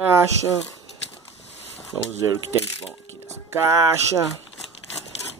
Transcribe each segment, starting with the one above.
Caixa. Vamos ver o que tem de bom aqui nessa caixa.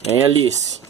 Vem, Alice.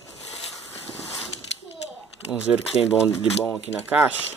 Vamos ver o que tem de bom aqui na caixa.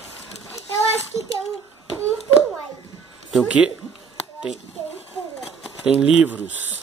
Eu acho que tem um, um pum aí. Tem o quê? Tem, Tem um tem livros.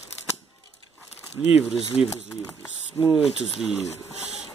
Livros, livros, livros. Muitos livros.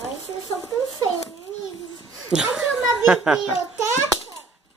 Mas eu só pensei em livros. Aqui é uma biblioteca?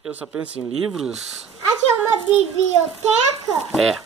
Eu só penso em livros? Aqui é uma biblioteca? É.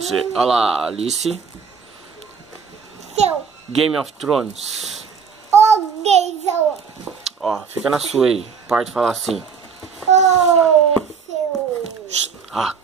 Ver. Olha lá, Alice. Seu. Game of Thrones. Ô, gaysão. Ó, fica na sua aí. Parte de falar assim. Ô, seu. Ah,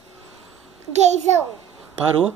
Gaysão. parou.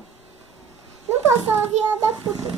Não posso falar filha da puta.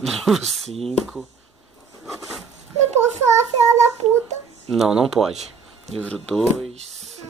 Livro 5. Não posso falar filha da puta. Não, não pode. Livro 2.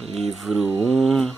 Livro 1. Um,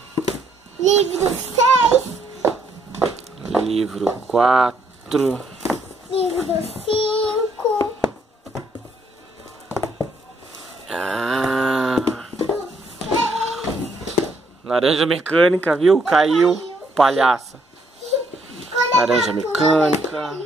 Livro 6. livro 4. Livro 5. Ah, laranja mecânica, viu? Caiu. Palhaça. Laranja mecânica.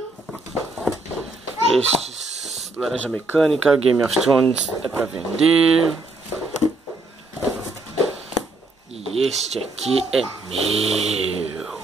Estes laranja mecânica, Game of Thrones é pra vender. E este aqui é meu.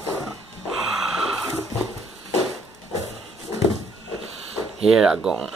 Eragon.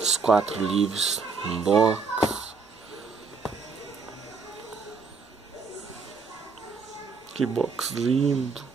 Os quatro livros, um box. Que box lindo.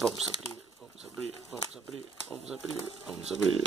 Vamos abrir, vamos abrir, vamos abrir, vamos abrir, vamos abrir.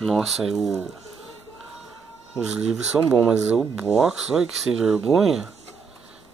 Nossa, o os livros são bons, mas o box, olha que sem vergonha.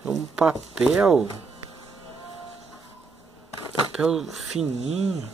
É um papel. Papel fininho.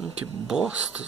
Hum, que bosta.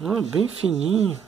Não, é bem fininho.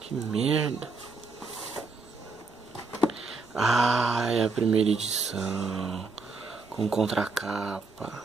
Que merda. Ah, é a primeira edição com contracapa.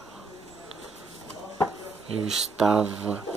Eu estava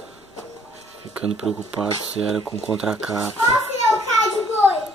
ficando preocupado se era com contracapa. Ô, seu cara de boi.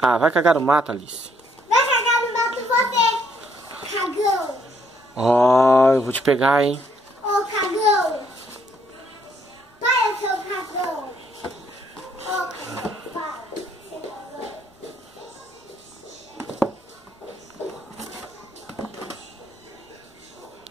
Ah, vai cagar no mato, Alice. Vai cagar no mato você. Cagão. Ó, eu vou te pegar, hein?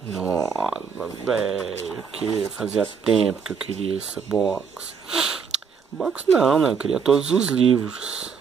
Nossa, velho, que fazia tempo que eu queria essa box. Box não, né? Eu queria todos os livros.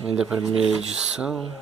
Ainda a primeira edição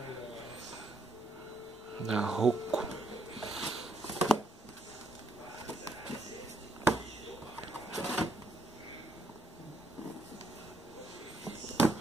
da Roku.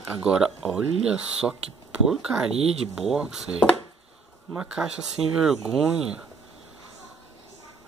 Agora, olha só que porcaria de box, velho. Uma caixa sem vergonha.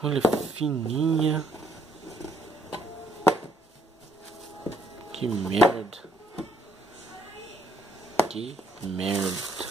Olha, fininha. Que merda. Que merda.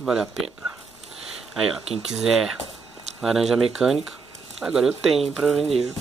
Vale a pena. Aí, ó, quem quiser laranja mecânica, agora eu tenho pra vender.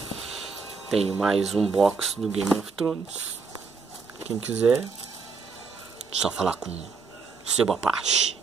Tenho mais um box do Game of Thrones. Quem quiser, só falar com Seu Apache.